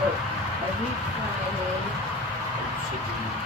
Yeah. Every Friday, You said you need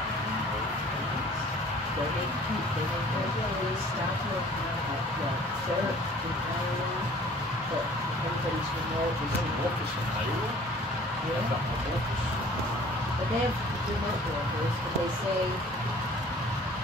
they pe- they their days stop working at the third, the Iowa, but everybody's remote, to is. No office in Iowa? Yeah. But they have remote workers, but they say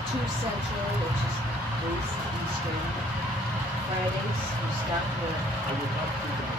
two central, which is three eastern. Fridays, you stop work. I would not think of a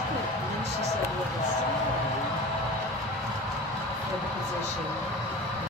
and then she said with the salary for the position,